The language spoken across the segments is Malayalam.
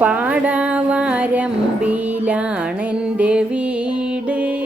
പാടാവാരമ്പിലാണെന്റെ വീട്.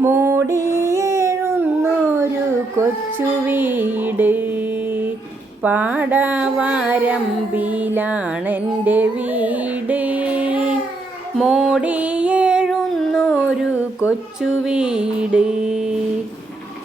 മോടിയേഴുന്നൊരു കൊച്ചു വീട്. പാടാവാരമ്പിലാണെന്റെ വീട്. മോടിയേഴുന്നൊരു കൊച്ചു വീട്.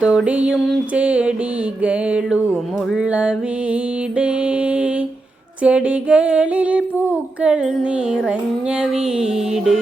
തൊടിയും ചെടികളുമുള്ള വീട്. ചെടികളിൽ പൂക്കൾ നിറഞ്ഞ വീട്.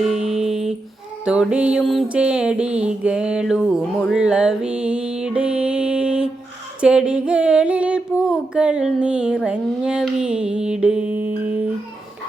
തൊടിയും ചെടികളുമുള്ള വീട്. ചെടികളിൽ പൂക്കൾ നിറഞ്ഞ വീട്.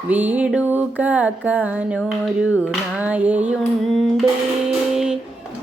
വീടു കാക്കാനൊരു നായയുണ്ട്.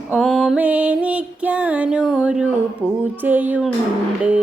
ഓമേനിക്കാനൊരു പൂച്ചയുണ്ട്.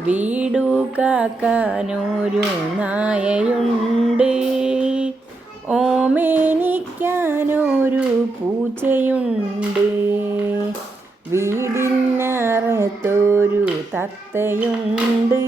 വീടു കാക്കാനൊരു നായയുണ്ട്. ഓമേനിക്കാനൊരു പൂച്ചയുണ്ട്. വീടിനകത്തൊരു തത്തയുണ്ട്.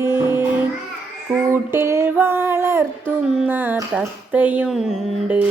കൂട്ടിൽ വളർത്തുന്ന തത്തയുണ്ട്.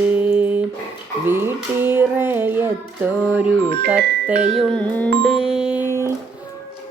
വീട്ടിറയത്തൊരു തത്തയുണ്ട്.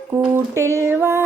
കൂട്ടിൽ വളർത്തുന്ന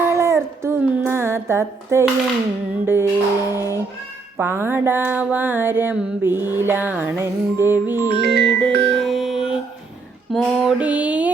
തത്തയുണ്ട്. പാടാവാരമ്പിയിലാണെന്റെ വീട്. മോടിയേ